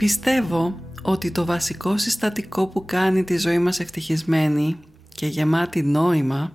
Πιστεύω ότι το βασικό συστατικό που κάνει τη ζωή μας ευτυχισμένη και γεμάτη νόημα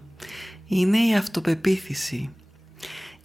είναι η αυτοπεποίθηση.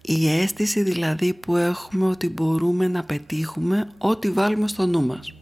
Η αίσθηση δηλαδή που έχουμε ότι μπορούμε να πετύχουμε ό,τι βάλουμε στο νου μας.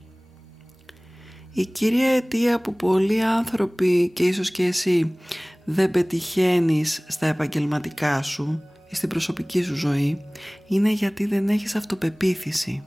Η κυρία αιτία που πολλοί άνθρωποι και ίσως και εσύ δεν πετυχαίνεις στα επαγγελματικά σου ή στην προσωπική σου ζωή είναι γιατί δεν έχεις αυτοπεποίθηση.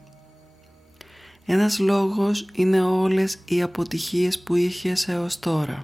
Ένας λόγος είναι όλες οι αποτυχίες που είχες έως τώρα.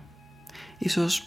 Ίσως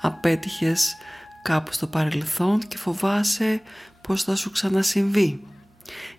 απέτυχες κάπου στο παρελθόν και φοβάσαι πως θα σου ξανασυμβεί.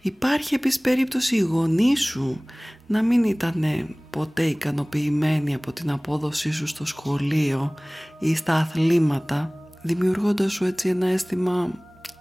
Υπάρχει επίσης περίπτωση οι γονείς σου να μην ήταν ποτέ ικανοποιημένοι από την απόδοσή σου στο σχολείο ή στα αθλήματα δημιουργώντας σου έτσι ένα αίσθημα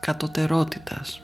κατωτερότητας.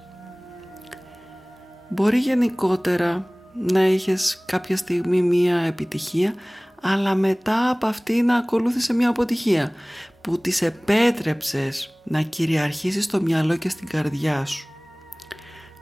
Μπορεί γενικότερα να είχες κάποια στιγμή μία επιτυχία αλλά μετά από αυτή να ακολούθησε μία αποτυχία που τις επέτρεψες να κυριαρχήσεις στο μυαλό και στην καρδιά σου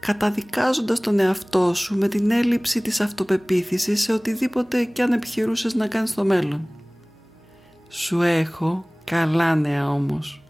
καταδικάζοντας τον εαυτό σου με την έλλειψη της αυτοπεποίθησης σε οτιδήποτε και αν επιχειρούσες να κάνεις στο μέλλον. Σου έχω καλά νέα όμως,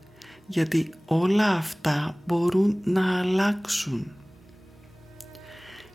γιατί όλα αυτά μπορούν να αλλάξουν.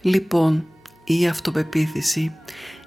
Λοιπόν, η αυτοπεποίθηση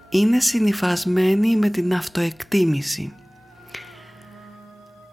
είναι συνειφασμένη με την αυτοεκτίμηση.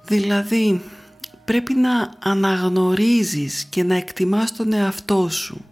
Δηλαδή, πρέπει να αναγνωρίζεις και να εκτιμάς τον εαυτό σου.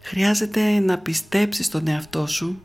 Χρειάζεται να πιστέψεις τον εαυτό σου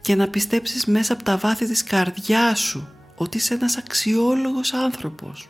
και να πιστέψεις μέσα από τα βάθη της καρδιάς σου ότι είσαι ένας αξιόλογος άνθρωπος.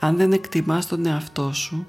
Αν δεν εκτιμάς τον εαυτό σου,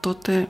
τότε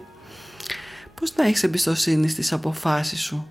πώς να έχεις εμπιστοσύνη στις αποφάσεις σου;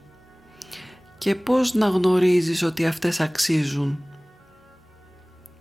Και πώς να γνωρίζεις ότι αυτές αξίζουν;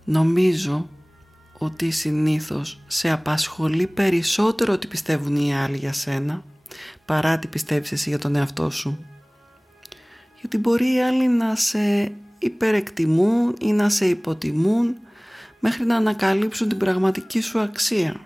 Νομίζω ότι συνήθως σε απασχολεί περισσότερο ότι πιστεύουν οι άλλοι για σένα παρά τι πιστεύεις εσύ για τον εαυτό σου. Γιατί μπορεί οι άλλοι να σε υπερεκτιμούν ή να σε υποτιμούν μέχρι να ανακαλύψουν την πραγματική σου αξία.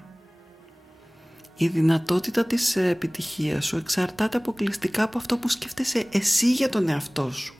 Η δυνατότητα της επιτυχίας σου εξαρτάται αποκλειστικά από αυτό που σκέφτεσαι εσύ για τον εαυτό σου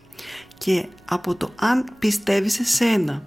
και από το αν πιστεύεις εσένα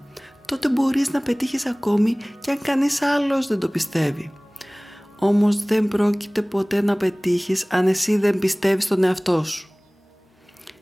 τότε μπορείς να πετύχεις ακόμη και αν κανείς άλλος δεν το πιστεύει. Όμως δεν πρόκειται ποτέ να πετύχεις αν εσύ δεν πιστεύεις τον εαυτό σου.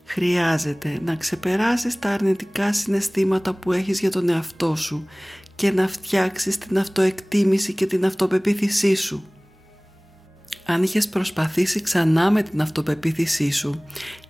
Χρειάζεται να ξεπεράσεις τα αρνητικά συναισθήματα που έχεις για τον εαυτό σου και να φτιάξεις την αυτοεκτίμηση και την αυτοπεποίθησή σου. Αν είχες προσπαθήσει ξανά με την αυτοπεποίθησή σου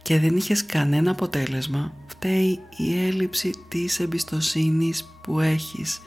και δεν είχες κανένα αποτέλεσμα, φταίει η έλλειψη της εμπιστοσύνης που έχεις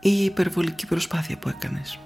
ή η υπερβολική προσπάθεια που έκανες.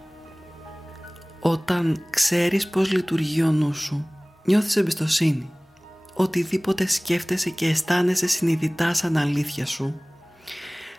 Όταν ξέρεις πώς λειτουργεί ο νους σου, νιώθεις εμπιστοσύνη. Οτιδήποτε σκέφτεσαι και αισθάνεσαι συνειδητά σαν αλήθεια σου,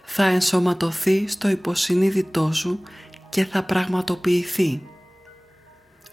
θα ενσωματωθεί στο υποσυνείδητό σου και θα πραγματοποιηθεί.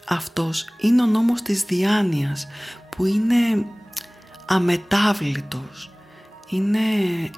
Αυτός είναι ο νόμος της διάνοιας που είναι αμετάβλητος, είναι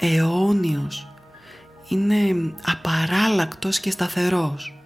αιώνιος, είναι απαράλλακτος και σταθερός.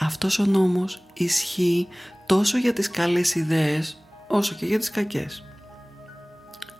Αυτός ο νόμος ισχύει τόσο για τις καλές ιδέες όσο και για τις κακές.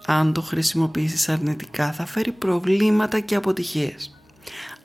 Αν το χρησιμοποιήσεις αρνητικά θα φέρει προβλήματα και αποτυχίες.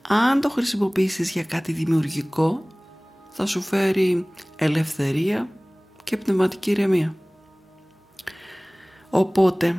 Αν το χρησιμοποιήσεις για κάτι δημιουργικό θα σου φέρει ελευθερία και πνευματική ηρεμία. Οπότε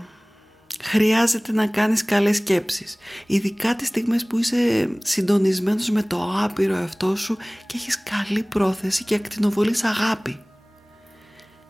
χρειάζεται να κάνεις καλές σκέψεις. Ειδικά τις στιγμές που είσαι συντονισμένος με το άπειρο εαυτό σου και έχεις καλή πρόθεση και ακτινοβολείς αγάπη.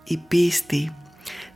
Η πίστη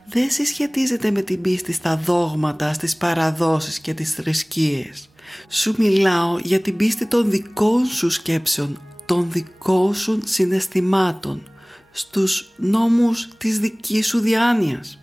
δεν συσχετίζεται με την πίστη στα δόγματα, στις παραδόσεις και τις θρησκείες. Σου μιλάω για την πίστη των δικών σου σκέψεων, των δικών σου συναισθημάτων, στους νόμους της δικής σου διάνοιας,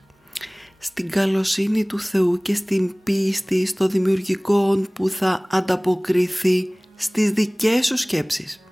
στην καλοσύνη του Θεού και στην πίστη στο δημιουργικό που θα ανταποκριθεί στις δικές σου σκέψεις.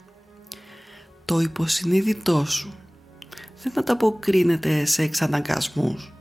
Το υποσυνείδητό σου δεν ανταποκρίνεται σε εξαναγκασμούς.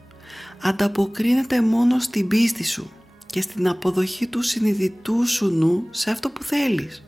Ανταποκρίνεται μόνο στην πίστη σου και στην αποδοχή του συνειδητού σου νου σε αυτό που θέλεις.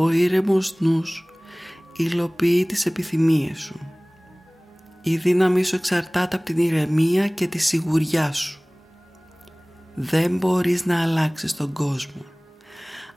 Ο ήρεμος νους υλοποιεί τις επιθυμίες σου. Η δύναμη σου εξαρτάται από την ηρεμία και τη σιγουριά σου. Δεν μπορείς να αλλάξεις τον κόσμο,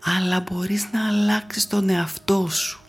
αλλά μπορείς να αλλάξεις τον εαυτό σου.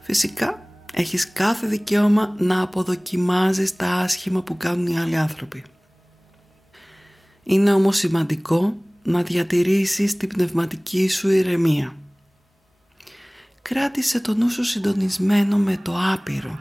Φυσικά έχεις κάθε δικαίωμα να αποδοκιμάζεις τα άσχημα που κάνουν οι άλλοι άνθρωποι. Είναι όμως σημαντικό να διατηρήσεις την πνευματική σου ηρεμία. Κράτησε το νου σου συντονισμένο με το άπειρο,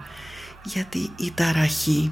γιατί η ταραχή,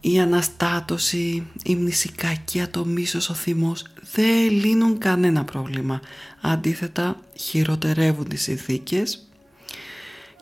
η αναστάτωση, η μνησικακία, το μίσος, ο θυμός δεν λύνουν κανένα πρόβλημα. Αντίθετα χειροτερεύουν τις συνθήκες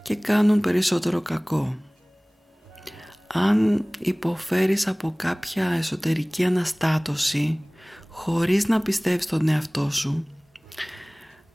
και κάνουν περισσότερο κακό. Αν υποφέρεις από κάποια εσωτερική αναστάτωση χωρίς να πιστεύεις τον εαυτό σου,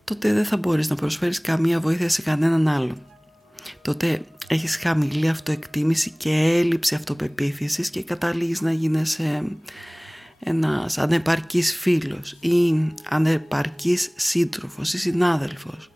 τότε δεν θα μπορείς να προσφέρεις καμία βοήθεια σε κανέναν άλλο. Τότε έχεις χαμηλή αυτοεκτίμηση και έλλειψη αυτοπεποίθησης και καταλήγεις να γίνεσαι ένας ανεπαρκής φίλος ή ανεπαρκής σύντροφος ή συνάδελφος.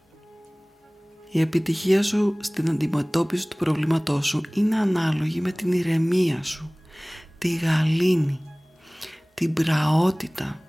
Η επιτυχία σου στην αντιμετώπιση του προβλήματός σου είναι ανάλογη με την ηρεμία σου, τη γαλήνη, την πραότητα,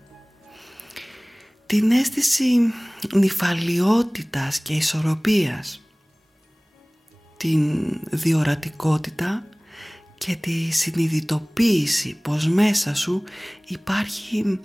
την αίσθηση νυφαλιότητας και ισορροπίας, την διορατικότητα και τη συνειδητοποίηση πως μέσα σου υπάρχει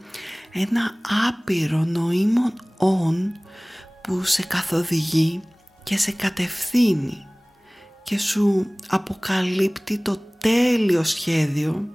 ένα άπειρο νοήμων «ον» που σε καθοδηγεί και σε κατευθύνει και σου αποκαλύπτει το τέλειο σχέδιο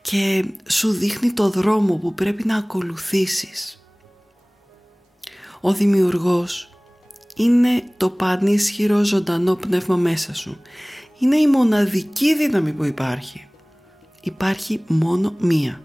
και σου δείχνει το δρόμο που πρέπει να ακολουθήσεις. Ο δημιουργός είναι το πανίσχυρο ζωντανό πνεύμα μέσα σου. Είναι η μοναδική δύναμη που υπάρχει. Υπάρχει μόνο μία.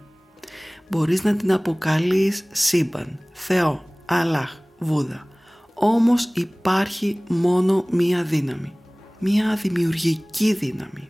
Μπορείς να την αποκαλείς σύμπαν, Θεό, Αλλάχ, Βούδα. Όμως υπάρχει μόνο μία δύναμη. Μία δημιουργική δύναμη.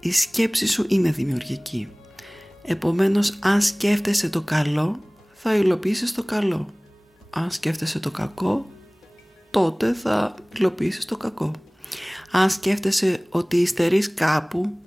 Η σκέψη σου είναι δημιουργική. Επομένως αν σκέφτεσαι το καλό θα υλοποιήσεις το καλό. Αν σκέφτεσαι το κακό τότε θα υλοποιήσεις το κακό. Αν σκέφτεσαι ότι υστερείς κάπου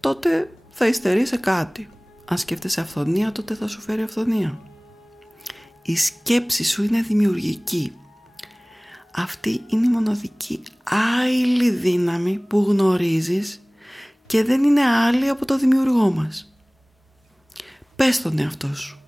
τότε θα υστερείς σε κάτι. Αν σκέφτεσαι αυθονία τότε θα σου φέρει αυθονία η σκέψη σου είναι δημιουργική. Αυτή είναι η μοναδική άειλη δύναμη που γνωρίζεις και δεν είναι άλλη από το δημιουργό μας. Πες τον εαυτό σου.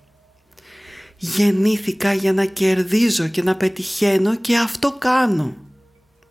Γεννήθηκα για να κερδίζω και να πετυχαίνω και αυτό κάνω.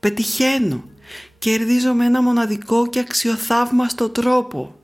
Πετυχαίνω. Κερδίζω με ένα μοναδικό και αξιοθαύμαστο τρόπο.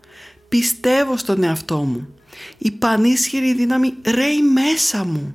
Πιστεύω στον εαυτό μου. Η πανίσχυρη δύναμη ρέει μέσα μου.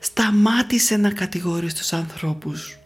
Σταμάτησε να κατηγορείς τους ανθρώπους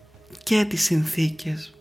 και τις συνθήκες.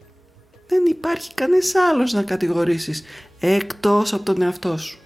Δεν υπάρχει κανείς άλλος να κατηγορήσεις εκτός από τον εαυτό σου.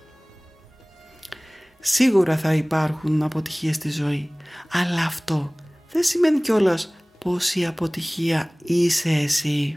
Σίγουρα θα υπάρχουν αποτυχίες στη ζωή, αλλά αυτό δεν σημαίνει κιόλας πως η αποτυχία είσαι εσύ.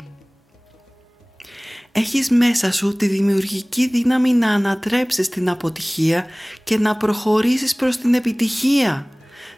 Έχεις μέσα σου τη δημιουργική δύναμη να ανατρέψεις την αποτυχία και να προχωρήσεις προς την επιτυχία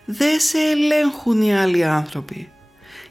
δεν σε ελέγχουν οι άλλοι άνθρωποι.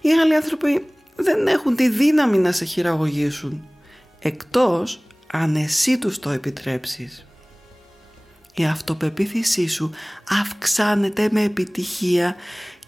Οι άλλοι άνθρωποι δεν έχουν τη δύναμη να σε χειραγωγήσουν, εκτός αν εσύ τους το επιτρέψεις. Η αυτοπεποίθησή σου αυξάνεται με επιτυχία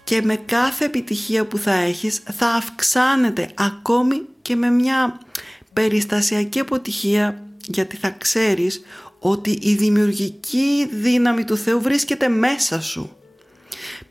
και με κάθε επιτυχία που θα έχεις θα αυξάνεται ακόμη και με μια περιστασιακή αποτυχία γιατί θα ξέρεις ότι η δημιουργική δύναμη του Θεού βρίσκεται μέσα σου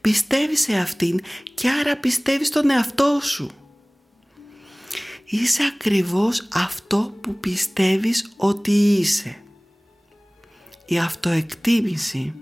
πιστεύεις σε αυτήν και άρα πιστεύεις στον εαυτό σου. Είσαι ακριβώς αυτό που πιστεύεις ότι είσαι. Η αυτοεκτίμηση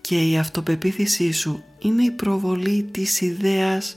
και η αυτοπεποίθησή σου είναι η προβολή της ιδέας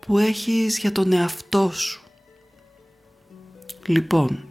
που έχεις για τον εαυτό σου. Λοιπόν,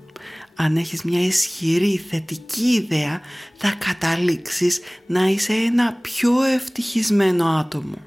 αν έχεις μια ισχυρή θετική ιδέα θα καταλήξεις να είσαι ένα πιο ευτυχισμένο άτομο.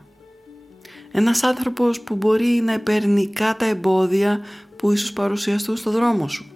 Ένας άνθρωπος που μπορεί να επερνικά τα εμπόδια που ίσως παρουσιαστούν στο δρόμο σου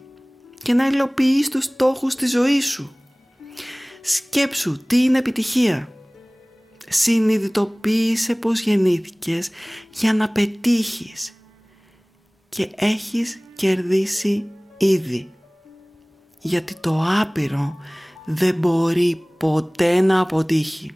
και να υλοποιείς τους στόχους της ζωής σου. Σκέψου τι είναι επιτυχία. Συνειδητοποίησε πως γεννήθηκες για να πετύχεις και έχεις κερδίσει ήδη. Γιατί το άπειρο δεν μπορεί ποτέ να αποτύχει.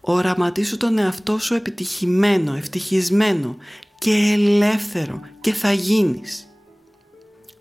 Οραματίσου τον εαυτό σου επιτυχημένο, ευτυχισμένο και ελεύθερο και θα γίνεις.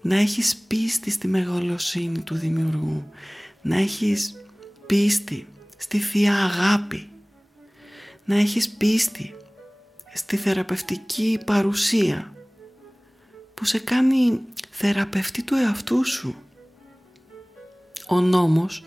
Να έχεις πίστη στη μεγαλοσύνη του Δημιουργού. Να έχεις πίστη στη Θεία Αγάπη. Να έχεις πίστη στη θεραπευτική παρουσία που σε κάνει θεραπευτή του εαυτού σου. Ο νόμος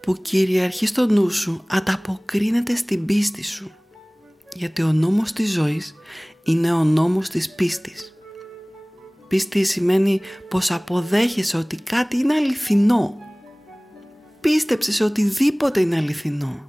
που κυριαρχεί στο νου σου ανταποκρίνεται στην πίστη σου. Γιατί ο νόμος της ζωής είναι ο νόμος της πίστης. Πίστη σημαίνει πως αποδέχεσαι ότι κάτι είναι αληθινό. Πίστεψε σε οτιδήποτε είναι αληθινό.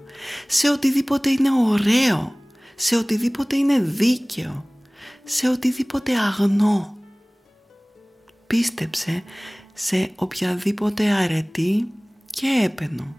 Σε οτιδήποτε είναι ωραίο. Σε οτιδήποτε είναι δίκαιο. Σε οτιδήποτε αγνό. Πίστεψε σε οποιαδήποτε αρετή και έπαινο.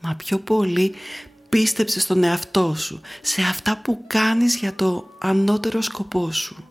Μα πιο πολύ πίστεψε στον εαυτό σου, σε αυτά που κάνεις για το ανώτερο σκοπό σου.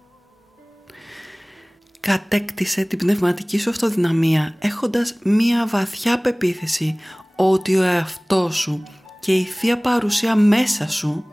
Κατέκτησε την πνευματική σου αυτοδυναμία έχοντας μία βαθιά πεποίθηση ότι ο εαυτός σου και η Θεία Παρουσία μέσα σου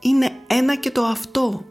είναι ένα και το αυτό.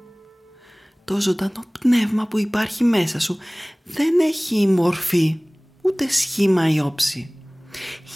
Το ζωντανό πνεύμα που υπάρχει μέσα σου δεν έχει μορφή ούτε σχήμα ή όψη.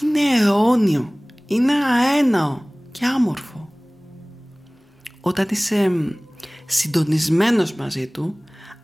Είναι αιώνιο, είναι αέναο και άμορφο. Όταν είσαι συντονισμένος μαζί του,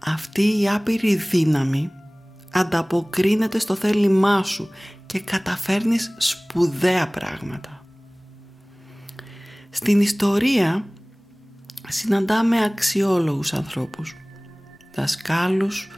αυτή η άπειρη δύναμη ανταποκρίνεται στο θέλημά σου και καταφέρνεις σπουδαία πράγματα. Στην ιστορία συναντάμε αξιόλογους ανθρώπους, δασκάλους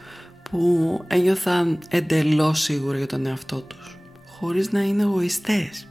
που ένιωθαν εντελώς σίγουροι για τον εαυτό τους, χωρίς να είναι εγωιστές.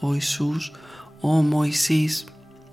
Ο Ιησούς, ο Μωυσής,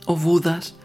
ο Βούδας,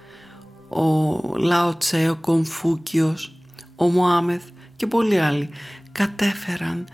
ο Λαοτσέ, ο Κομφούκιος, ο Μωάμεθ και πολλοί άλλοι κατέφεραν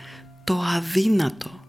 το αδύνατο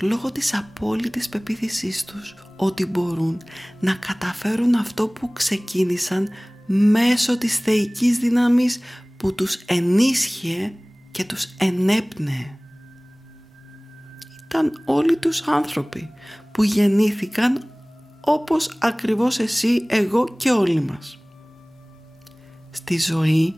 λόγω της απόλυτης πεποίθησής τους ότι μπορούν να καταφέρουν αυτό που ξεκίνησαν μέσω της θεϊκής δύναμης που τους ενίσχυε και τους ενέπνεε. Ήταν όλοι τους άνθρωποι που γεννήθηκαν όπως ακριβώς εσύ, εγώ και όλοι μας. Στη ζωή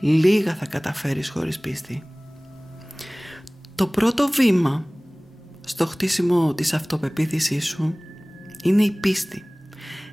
λίγα θα καταφέρεις χωρίς πίστη. Το πρώτο βήμα στο χτίσιμο της αυτοπεποίθησής σου είναι η πίστη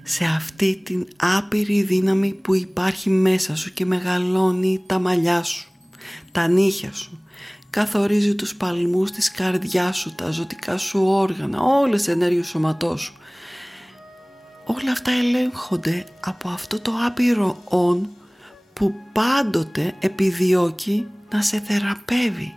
σε αυτή την άπειρη δύναμη που υπάρχει μέσα σου και μεγαλώνει τα μαλλιά σου, τα νύχια σου, καθορίζει τους παλμούς της καρδιάς σου, τα ζωτικά σου όργανα, όλες τις ενέργειες σωματός σου. Όλα αυτά ελέγχονται από αυτό το άπειρο «ον» που πάντοτε επιδιώκει να σε θεραπεύει.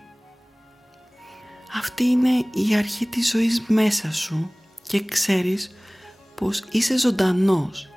Αυτή είναι η αρχή της ζωής μέσα σου και ξέρεις πως είσαι ζωντανός.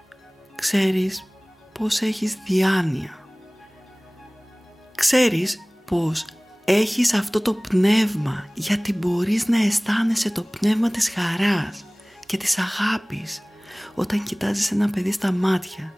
Ξέρεις πως έχεις διάνοια. Ξέρεις πως έχεις αυτό το πνεύμα γιατί μπορείς να αισθάνεσαι το πνεύμα της χαράς και της αγάπης όταν κοιτάζεις ένα παιδί στα μάτια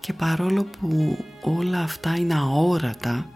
και παρόλο που όλα αυτά είναι αόρατα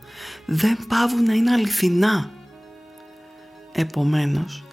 δεν πάβουν να είναι αληθινά. Επομένως,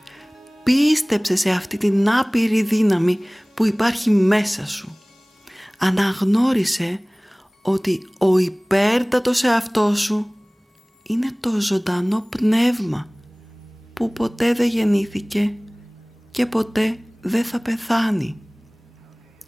πίστεψε σε αυτή την άπειρη δύναμη που υπάρχει μέσα σου. Αναγνώρισε ότι ο υπέρτατος εαυτός σου είναι το ζωντανό πνεύμα που ποτέ δεν γεννήθηκε και ποτέ δεν θα πεθάνει.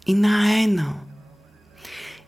Είναι αέναο.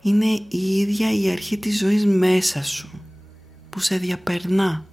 Είναι η ίδια η αρχή της ζωής μέσα σου που σε διαπερνά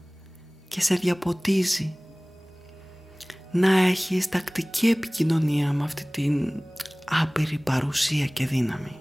και σε διαποτίζει. να έχεις τακτική επικοινωνία με αυτή την άπειρη παρουσία και δύναμη.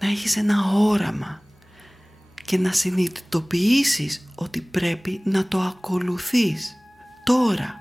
Να έχεις ένα όραμα και να συνειδητοποιήσεις ότι πρέπει να το ακολουθείς τώρα.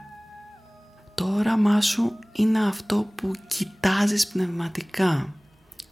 Το όραμά σου είναι αυτό που κοιτάζεις πνευματικά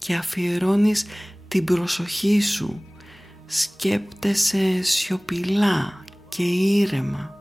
και αφιερώνεις την προσοχή σου. Σκέπτεσαι σιωπηλά και ήρεμα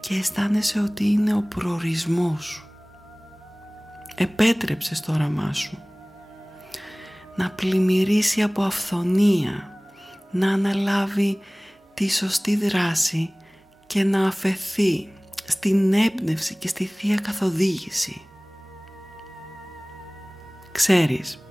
και αισθάνεσαι ότι είναι ο προορισμός σου. Επέτρεψες στο όραμά σου να πλημμυρίσει από αυθονία, να αναλάβει τη σωστή δράση και να αφαιθεί στην έμπνευση και στη Θεία Καθοδήγηση. Ξέρεις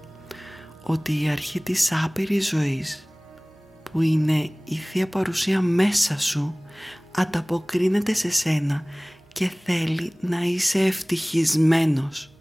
ότι η αρχή της άπειρης ζωής που είναι η Θεία Παρουσία μέσα σου ανταποκρίνεται σε σένα και θέλει να είσαι ευτυχισμένος.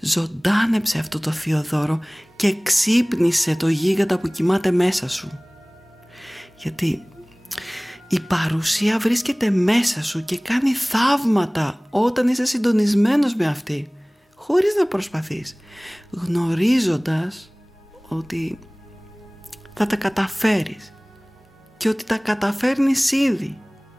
Ζωντάνεψε αυτό το Θεοδόρο και ξύπνησε το γίγαντα που κοιμάται μέσα σου. Γιατί η παρουσία βρίσκεται μέσα σου και κάνει θαύματα όταν είσαι συντονισμένος με αυτή χωρίς να προσπαθείς γνωρίζοντας ότι θα τα καταφέρεις και ότι τα καταφέρνεις ήδη.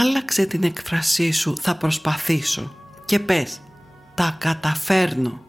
Άλλαξε την εκφρασή σου θα προσπαθήσω. Και πες τα καταφέρνω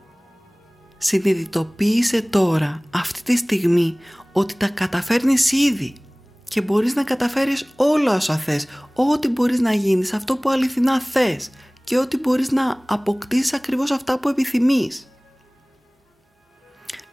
συνειδητοποίησε τώρα αυτή τη στιγμή ότι τα καταφέρνεις ήδη και μπορείς να καταφέρεις όλα όσα θες, ό,τι μπορείς να γίνεις, αυτό που αληθινά θες και ό,τι μπορείς να αποκτήσεις ακριβώς αυτά που επιθυμείς.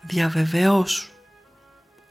Διαβεβαιώσου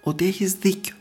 ότι έχεις δίκιο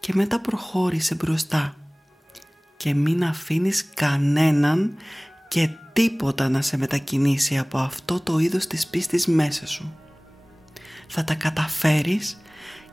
και μετά προχώρησε μπροστά και μην αφήνεις κανέναν και τίποτα να σε μετακινήσει από αυτό το είδος της πίστης μέσα σου. Θα τα καταφέρεις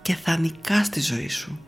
και θα νικάς τη ζωή σου.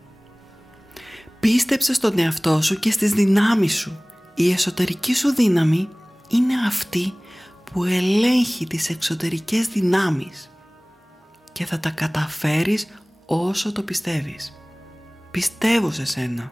Πίστεψε στον εαυτό σου και στις δυνάμεις σου. Η εσωτερική σου δύναμη είναι αυτή που ελέγχει τις εξωτερικές δυνάμεις και θα τα καταφέρεις όσο το πιστεύεις. Πιστεύω σε σένα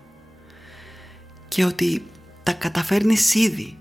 και ότι τα καταφέρνεις ήδη.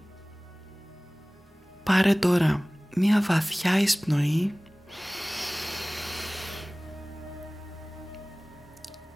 Πάρε τώρα μία βαθιά εισπνοή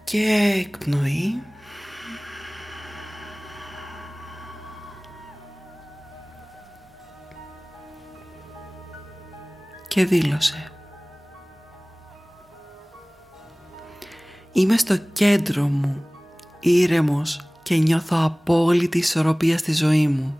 και εκπνοή και δήλωσε Είμαι στο κέντρο μου, ήρεμος και νιώθω απόλυτη ισορροπία στη ζωή μου.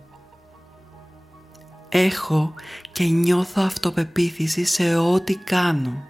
Έχω και νιώθω αυτοπεποίθηση σε ό,τι κάνω.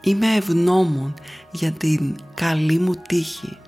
Είμαι ευγνώμων για την καλή μου τύχη.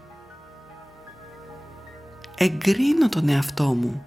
Εγκρίνω τον εαυτό μου.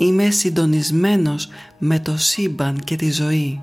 Είμαι συντονισμένος με το σύμπαν και τη ζωή.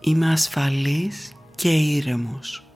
Είμαι ασφαλής και ήρεμος.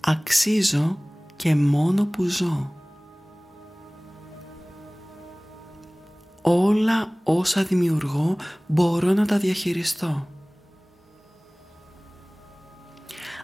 Αξίζω και μόνο που ζω. Όλα όσα δημιουργώ μπορώ να τα διαχειριστώ.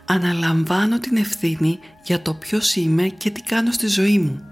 Αναλαμβάνω την ευθύνη για το ποιος είμαι και τι κάνω στη ζωή μου.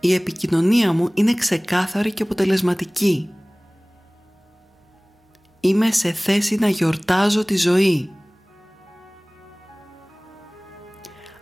Η επικοινωνία μου είναι ξεκάθαρη και αποτελεσματική είμαι σε θέση να γιορτάζω τη ζωή.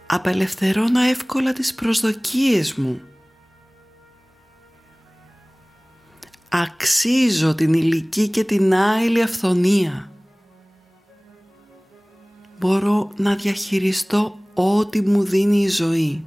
Απελευθερώνω εύκολα τις προσδοκίες μου. Αξίζω την ηλική και την άειλη αυθονία. Μπορώ να διαχειριστώ ό,τι μου δίνει η ζωή.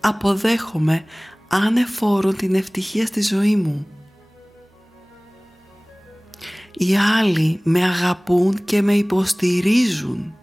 Αποδέχομαι ανεφόρον την ευτυχία στη ζωή μου. Οι άλλοι με αγαπούν και με υποστηρίζουν.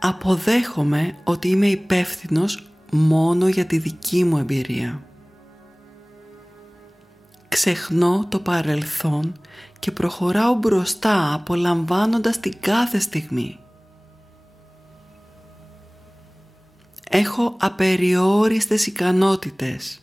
Αποδέχομαι ότι είμαι υπεύθυνος μόνο για τη δική μου εμπειρία. Ξεχνώ το παρελθόν και προχωράω μπροστά απολαμβάνοντας την κάθε στιγμή. Έχω απεριόριστες ικανότητες.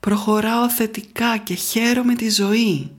Προχωράω θετικά και χαίρομαι τη ζωή.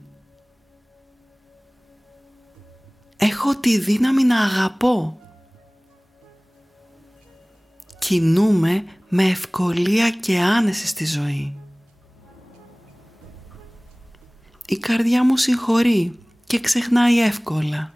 Έχω τη δύναμη να αγαπώ. Κινούμε με ευκολία και άνεση στη ζωή. Η καρδιά μου συγχωρεί και ξεχνάει εύκολα.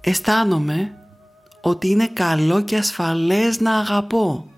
Αισθάνομαι ότι είναι καλό και ασφαλές να αγαπώ.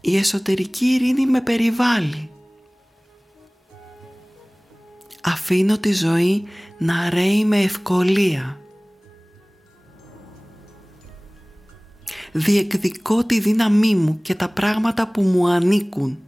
Η εσωτερική ειρήνη με περιβάλλει. Αφήνω τη ζωή να ρέει με ευκολία. Διεκδικώ τη δύναμή μου και τα πράγματα που μου ανήκουν.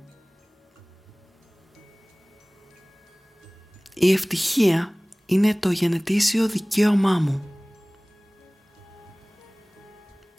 Η ευτυχία είναι το γενετήσιο δικαίωμά μου.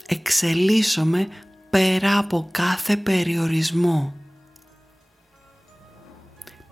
Εξελίσσομαι πέρα από κάθε περιορισμό.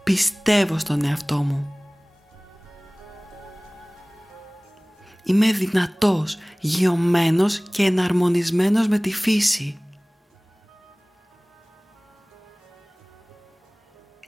Πιστεύω στον εαυτό μου. Είμαι δυνατός, γιωμένος και εναρμονισμένος με τη φύση.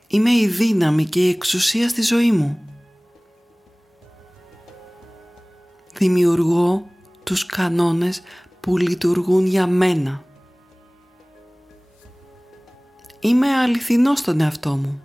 Είμαι η δύναμη και η εξουσία στη ζωή μου. Δημιουργώ τους κανόνες που λειτουργούν για μένα. Είμαι αληθινός στον εαυτό μου.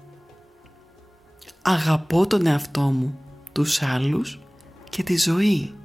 Αγαπώ τον εαυτό μου, τους άλλους και τη ζωή.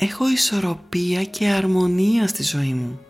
Έχω ισορροπία και αρμονία στη ζωή μου.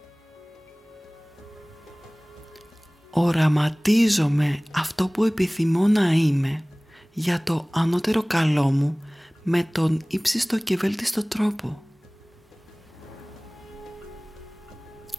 Οραματίζομαι αυτό που επιθυμώ να είμαι για το ανώτερο καλό μου με τον ύψιστο και βέλτιστο τρόπο.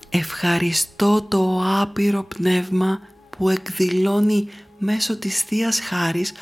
Ευχαριστώ το άπειρο πνεύμα που εκδηλώνει μέσω της Θείας Χάρης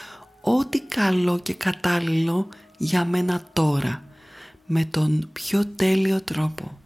ό,τι καλό και κατάλληλο για μένα τώρα με τον πιο τέλειο τρόπο.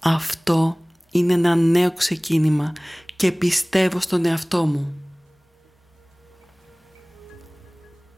Αυτό είναι ένα νέο ξεκίνημα και πιστεύω στον εαυτό μου.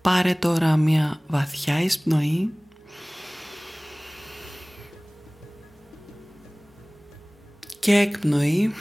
Πάρε τώρα μια βαθιά εισπνοή και εκπνοή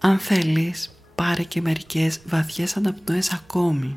Αν θέλεις πάρε και μερικές βαθιές αναπνοές ακόμη.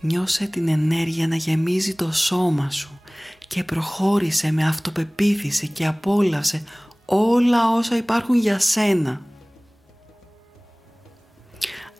Νιώσε την ενέργεια να γεμίζει το σώμα σου και προχώρησε με αυτοπεποίθηση και απόλαυσε όλα όσα υπάρχουν για σένα.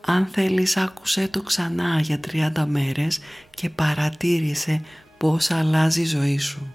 Αν θέλεις άκουσέ το ξανά για 30 μέρες και παρατήρησε πώς αλλάζει η ζωή σου.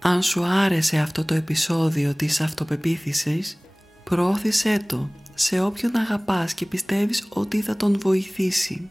Αν σου άρεσε αυτό το επεισόδιο της αυτοπεποίθησης, προώθησέ το σε όποιον αγαπάς και πιστεύεις ότι θα τον βοηθήσει.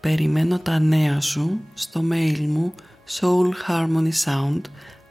Περιμένω τα νέα σου στο mail μου soulharmonysound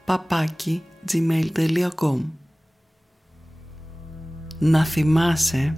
παπάκι gmail.com Να θυμάσαι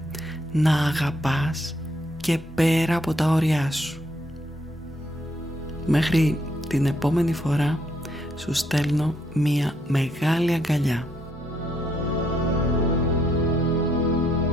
να αγαπάς και πέρα από τα όρια σου. Μέχρι την επόμενη φορά σου στέλνω μία μεγάλη αγκαλιά.